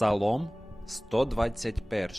Псалом 121.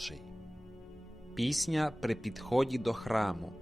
Пісня при підході до храму.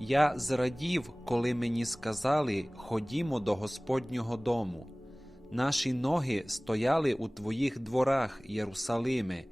Я зрадів, коли мені сказали Ходімо до Господнього дому. Наші ноги стояли у твоїх дворах, Єрусалиме.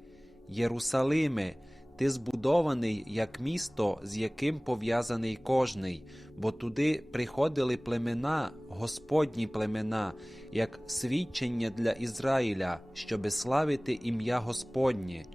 Єрусалиме, ти збудований як місто, з яким пов'язаний кожний, бо туди приходили племена, Господні племена, як свідчення для Ізраїля, щоби славити ім'я Господнє.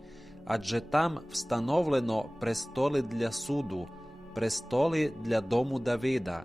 Адже там встановлено престоли для суду, престоли для дому Давида.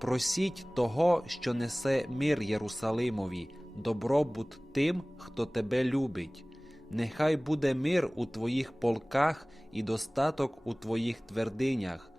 Просіть того, що несе мир Єрусалимові, добробут тим, хто тебе любить. Нехай буде мир у твоїх полках і достаток у твоїх твердинях.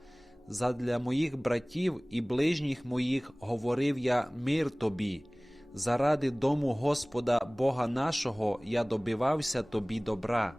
Задля моїх братів і ближніх моїх говорив я мир тобі. Заради дому Господа Бога нашого я добивався тобі добра.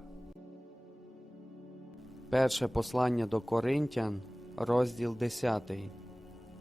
Перше послання до Коринтян, розділ 10.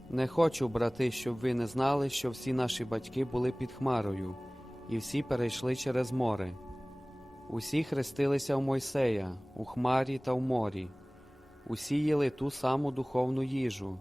Не хочу, брати, щоб ви не знали, що всі наші батьки були під хмарою, і всі перейшли через море. Усі хрестилися в Мойсея, у хмарі та в морі, усі їли ту саму духовну їжу,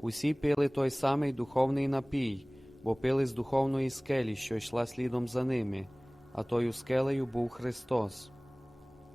усі пили той самий духовний напій, бо пили з духовної скелі, що йшла слідом за ними, а тою скелею був Христос.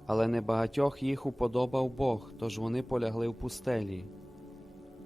Але небагатьох їх уподобав Бог, тож вони полягли в пустелі.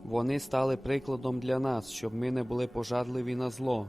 Вони стали прикладом для нас, щоб ми не були пожадливі на зло,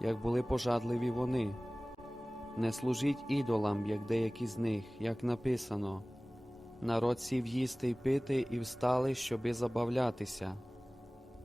як були пожадливі вони. Не служіть ідолам, як деякі з них, як написано. Народ сів їсти й пити і встали, щоби забавлятися.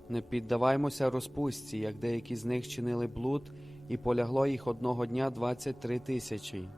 Не піддаваймося розпустці, як деякі з них чинили блуд, і полягло їх одного дня двадцять три тисячі.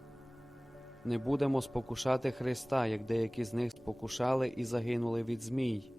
Не будемо спокушати Христа, як деякі з них спокушали і загинули від змій.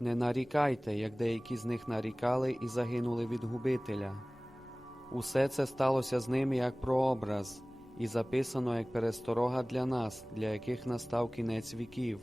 Не нарікайте, як деякі з них нарікали і загинули від губителя. Усе це сталося з ними як прообраз, і записано як пересторога для нас, для яких настав кінець віків.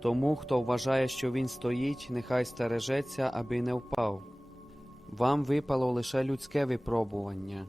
Тому, хто вважає, що він стоїть, нехай стережеться, аби не впав. Вам випало лише людське випробування,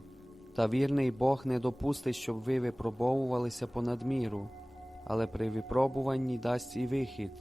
та вірний Бог не допустить, щоб ви випробовувалися понад міру, але при випробуванні дасть і вихід,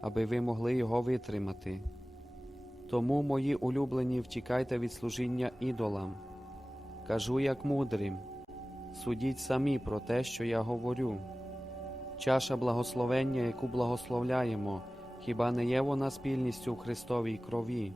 аби ви могли його витримати. Тому, мої улюблені, втікайте від служіння ідолам. Кажу, як мудрим, судіть самі про те, що я говорю. Чаша благословення, яку благословляємо, хіба не є вона спільністю в Христовій крові?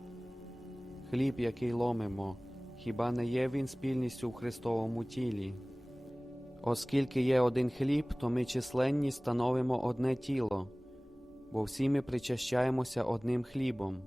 Хліб, який ломимо, хіба не є він спільністю в Христовому тілі? Оскільки є один хліб, то ми численні становимо одне тіло, бо всі ми причащаємося одним хлібом.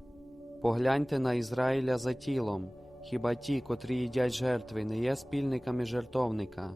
Погляньте на Ізраїля за тілом. Хіба ті, котрі їдять жертви, не є спільниками жертовника?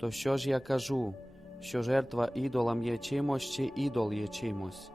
То що ж я кажу, що жертва ідолам є чимось, чи ідол є чимось?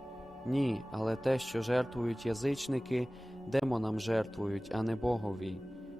Ні, але те, що жертвують язичники, демонам жертвують, а не Богові.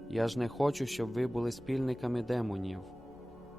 Я ж не хочу, щоб ви були спільниками демонів.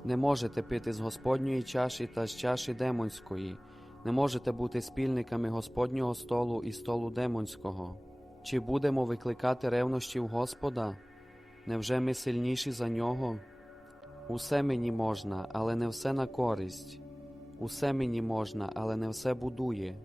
Не можете пити з Господньої чаші та з чаші демонської, не можете бути спільниками Господнього столу і столу демонського. Чи будемо викликати ревнощів Господа? Невже ми сильніші за нього? Усе мені можна, але не все на користь. Усе мені можна, але не все будує.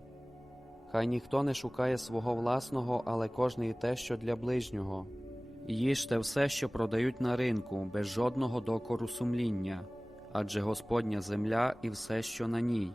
Хай ніхто не шукає свого власного, але кожний те, що для ближнього. Їжте все, що продають на ринку, без жодного докору сумління, адже Господня земля і все, що на ній.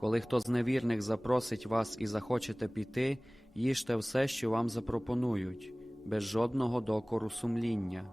Коли хто з невірних запросить вас і захочете піти, їжте все, що вам запропонують, без жодного докору сумління.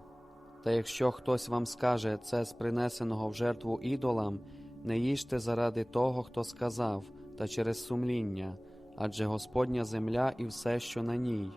Та якщо хтось вам скаже це з принесеного в жертву ідолам, не їжте заради того, хто сказав, та через сумління, адже Господня земля і все, що на ній.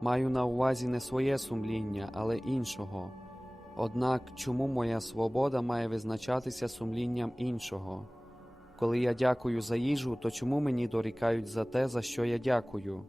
Маю на увазі не своє сумління, але іншого. Однак чому моя свобода має визначатися сумлінням іншого? Коли я дякую за їжу, то чому мені дорікають за те, за що я дякую?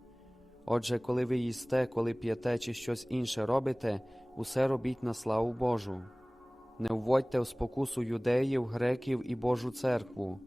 Отже, коли ви їсте, коли п'єте чи щось інше робите, усе робіть на славу Божу. Не вводьте в спокусу юдеїв, греків і Божу церкву.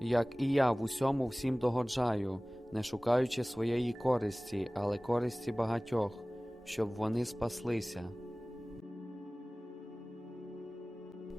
Як і я в усьому всім догоджаю, не шукаючи своєї користі, але користі багатьох, щоб вони спаслися.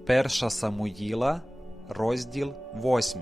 Перша Самуїла, розділ 8.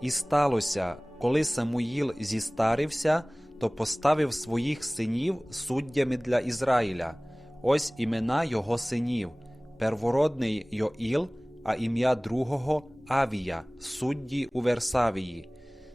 І сталося, коли Самуїл зістарився, то поставив своїх синів суддями для Ізраїля. Ось імена його синів: первородний Йоїл, а ім'я другого Авія, судді у Версавії.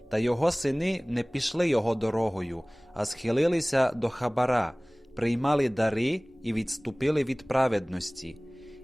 Та його сини не пішли його дорогою, а схилилися до хабара, приймали дари і відступили від праведності.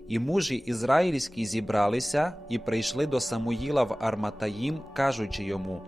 І мужі ізраїльські зібралися і прийшли до Самуїла в Арматаїм, кажучи йому: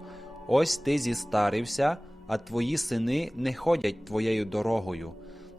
Ось ти зістарився, а твої сини не ходять твоєю дорогою.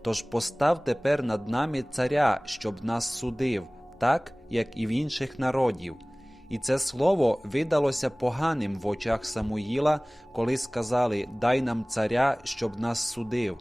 Тож постав тепер над нами царя, щоб нас судив, так як і в інших народів. І це слово видалося поганим в очах Самуїла, коли сказали Дай нам царя, щоб нас судив.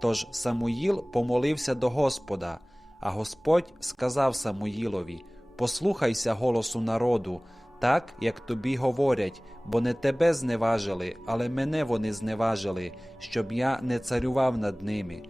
Тож Самуїл помолився до Господа, а Господь сказав Самуїлові: Послухайся голосу народу, так як тобі говорять, бо не тебе зневажили, але мене вони зневажили, щоб я не царював над ними.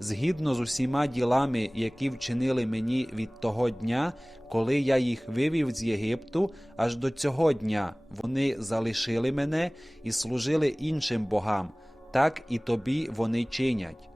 Згідно з усіма ділами, які вчинили мені від того дня, коли я їх вивів з Єгипту, аж до цього дня вони залишили мене і служили іншим богам, так і тобі вони чинять.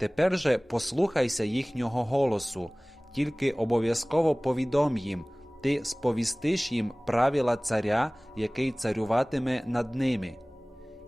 Тепер же послухайся їхнього голосу, тільки обов'язково повідом їм, ти сповістиш їм правила царя, який царюватиме над ними.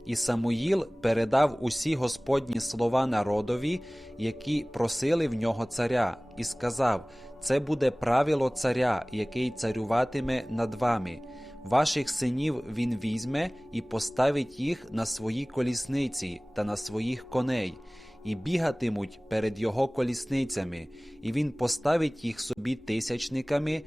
І Самуїл передав усі Господні слова народові, які просили в нього царя, і сказав: Це буде правило царя, який царюватиме над вами. Ваших синів він візьме і поставить їх на свої колісниці та на своїх коней, і бігатимуть перед його колісницями, і він поставить їх собі тисячниками,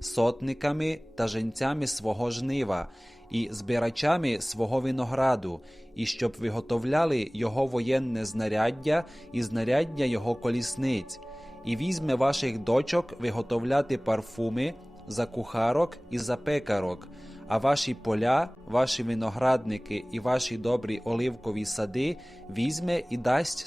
сотниками та женцями свого жнива і збирачами свого винограду, і щоб виготовляли його воєнне знаряддя і знаряддя його колісниць, і візьме ваших дочок виготовляти парфуми за кухарок і за пекарок, а ваші поля, ваші виноградники і ваші добрі оливкові сади візьме і дасть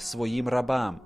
своїм рабам.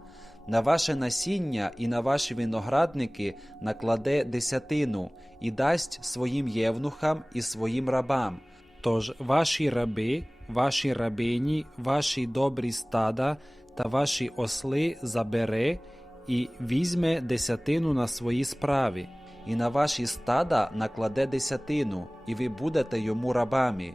На ваше насіння і на ваші виноградники накладе десятину і дасть своїм євнухам і своїм рабам. Тож ваші раби, ваші рабині, ваші добрі стада та ваші осли забере і візьме десятину на свої справи, і на ваші стада накладе десятину, і ви будете йому рабами.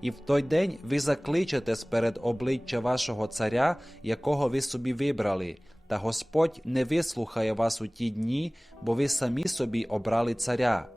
І в той день ви закличете сперед обличчя вашого царя, якого ви собі вибрали, та Господь не вислухає вас у ті дні, бо ви самі собі обрали царя.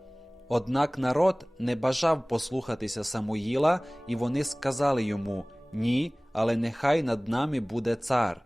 Однак народ не бажав послухатися Самуїла, і вони сказали йому Ні, але нехай над нами буде цар.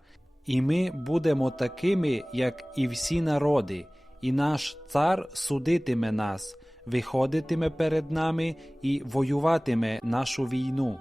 І ми будемо такими, як і всі народи, і наш цар судитиме нас, виходитиме перед нами і воюватиме нашу війну.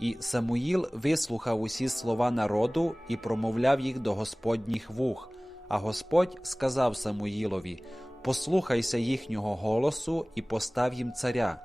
І Самуїл вислухав усі слова народу і промовляв їх до Господніх вух. А Господь сказав Самуїлові: Послухайся їхнього голосу і постав їм царя.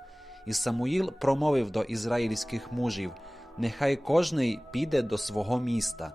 І Самуїл промовив до ізраїльських мужів: Нехай кожний піде до свого міста.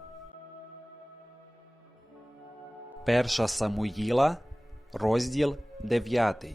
Перша Самуїла, розділ 9.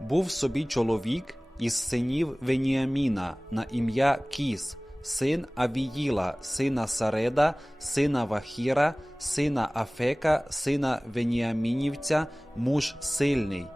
Був собі чоловік із синів Веніаміна на ім'я Кіс, син Авіїла, сина Сареда, сина Вахіра, сина Афека, сина Веніамінівця, муж сильний.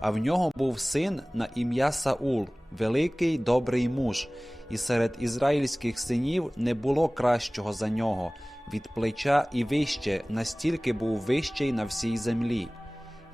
А в нього був син на ім'я Саул, великий добрий муж, і серед ізраїльських синів не було кращого за нього, від плеча і вище, настільки був вищий на всій землі.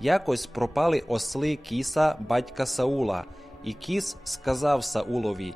Якось пропали осли кіса батька Саула, і кіс сказав Саулові,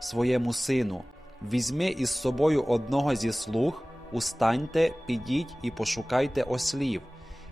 своєму сину: Візьми із собою одного зі слуг, устаньте, підіть і пошукайте ослів.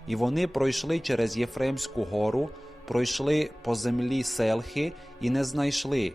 І вони пройшли через Єфремську гору, пройшли по землі селхи і не знайшли,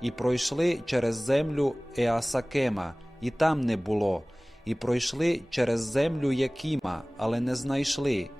і пройшли через землю Еасакема, і там не було, і пройшли через землю Якіма, але не знайшли.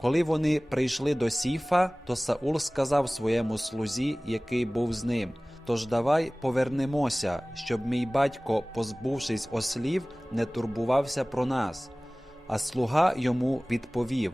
Коли вони прийшли до Сіфа, то Саул сказав своєму слузі, який був з ним: Тож давай повернемося, щоб мій батько, позбувшись ослів, не турбувався про нас. А слуга йому відповів: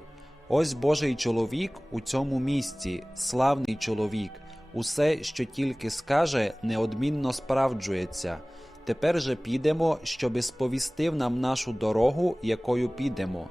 Ось Божий чоловік у цьому місці, славний чоловік. Усе, що тільки скаже, неодмінно справджується. Тепер же підемо, щоби сповістив нам нашу дорогу, якою підемо.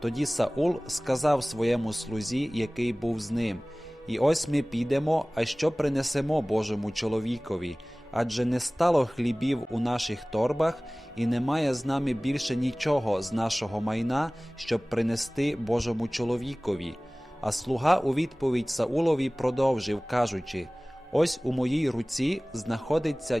Тоді Саул сказав своєму слузі, який був з ним: І ось ми підемо, а що принесемо Божому чоловікові? Адже не стало хлібів у наших торбах, і немає з нами більше нічого з нашого майна, щоб принести Божому чоловікові. А слуга у відповідь Саулові продовжив, кажучи: Ось у моїй руці знаходиться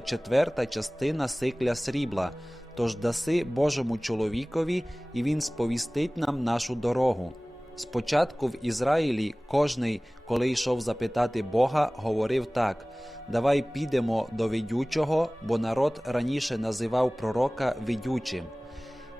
четверта частина сикля срібла. Тож даси Божому чоловікові, і він сповістить нам нашу дорогу. Спочатку в Ізраїлі кожний, коли йшов запитати Бога, говорив так: Давай підемо до ведючого, бо народ раніше називав пророка ведючим.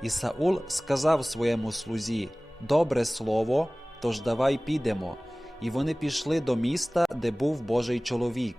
І Саул сказав своєму слузі: Добре слово, тож давай підемо. І вони пішли до міста, де був Божий чоловік.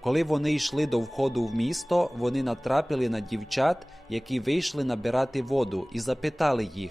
Коли вони йшли до входу в місто, вони натрапили на дівчат, які вийшли набирати воду, і запитали їх,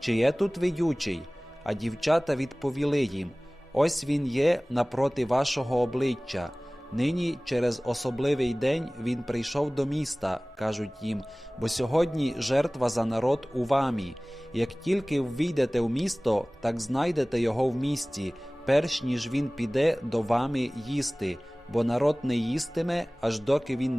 чи є тут ведючий? А дівчата відповіли їм: Ось він є напроти вашого обличчя. Нині через особливий день він прийшов до міста, кажуть їм, бо сьогодні жертва за народ у вамі. Як тільки ввійдете в місто, так знайдете його в місті, перш ніж він піде до вами їсти, бо народ не їстиме, аж доки він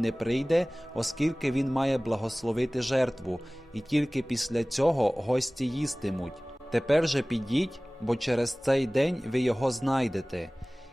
не прийде, оскільки він має благословити жертву, і тільки після цього гості їстимуть. Тепер же підіть, бо через цей день ви його знайдете.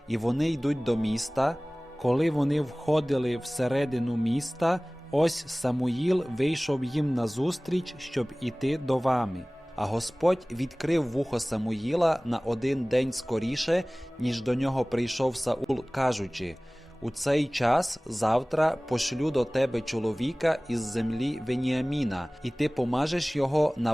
І вони йдуть до міста. Коли вони входили всередину міста, ось Самуїл вийшов їм назустріч, щоб іти до вами. А Господь відкрив вухо Самуїла на один день скоріше, ніж до нього прийшов Саул, кажучи: У цей час завтра пошлю до тебе чоловіка із землі Веніаміна, і ти помажеш його на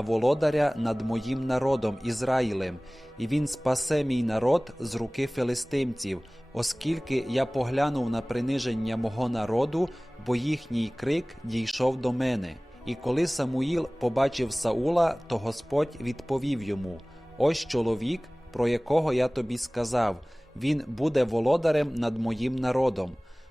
володаря над моїм народом Ізраїлем, і він спасе мій народ з руки филистимців, оскільки я поглянув на приниження мого народу, бо їхній крик дійшов до мене. І коли Самуїл побачив Саула, то Господь відповів йому: Ось чоловік, про якого я тобі сказав, він буде володарем над моїм народом.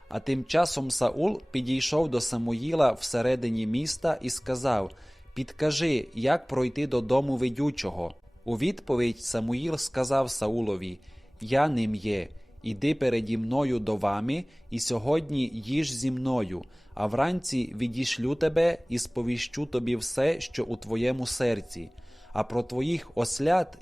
А тим часом Саул підійшов до Самуїла всередині міста і сказав: Підкажи, як пройти додому ведючого. У відповідь Самуїл сказав Саулові: Я ним є. Іди переді мною до вами, і сьогодні їж зі мною, а вранці відішлю тебе і сповіщу тобі все, що у твоєму серці. А про твоїх ослят,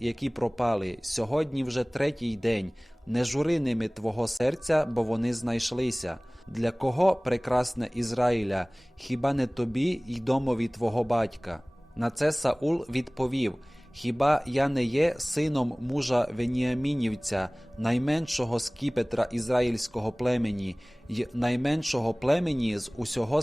які пропали, сьогодні вже третій день, не жури ними твого серця, бо вони знайшлися. Для кого, прекрасне Ізраїля, хіба не тобі й домові твого батька? На це Саул відповів: Хіба я не є сином мужа Веніамінівця, найменшого скіпетра ізраїльського племені, й найменшого племені з усього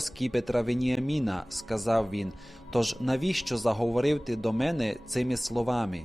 скіпетра Веніаміна, сказав він. Тож навіщо заговорив ти до мене цими словами?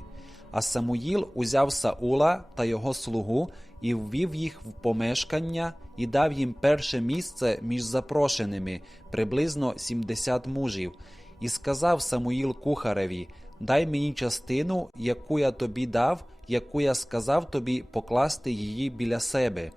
А Самуїл узяв Саула та його слугу і ввів їх в помешкання і дав їм перше місце між запрошеними, приблизно 70 мужів, і сказав Самуїл кухареві: Дай мені частину, яку я тобі дав, яку я сказав тобі покласти її біля себе.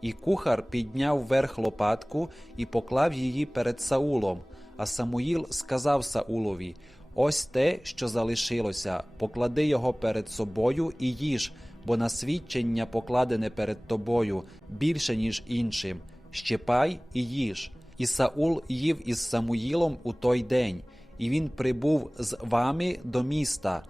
І кухар підняв верх лопатку і поклав її перед Саулом. А Самуїл сказав Саулові: Ось те, що залишилося, поклади його перед собою і їж, бо на свідчення покладене перед тобою більше, ніж іншим. Щепай і їж. І Саул їв із Самуїлом у той день, і він прибув з вами до міста.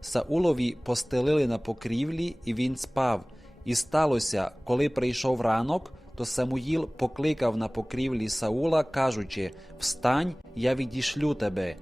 Саулові постелили на покрівлі, і він спав. І сталося, коли прийшов ранок, то Самуїл покликав на покрівлі Саула, кажучи: Встань, я відішлю тебе.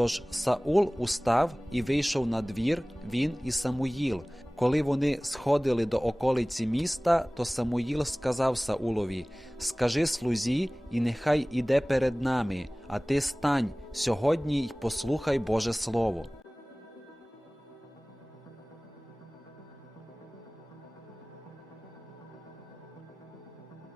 Тож Саул устав і вийшов на двір, він і Самуїл. Коли вони сходили до околиці міста, то Самуїл сказав Саулові: Скажи слузі, і нехай іде перед нами, а ти стань сьогодні й послухай Боже Слово.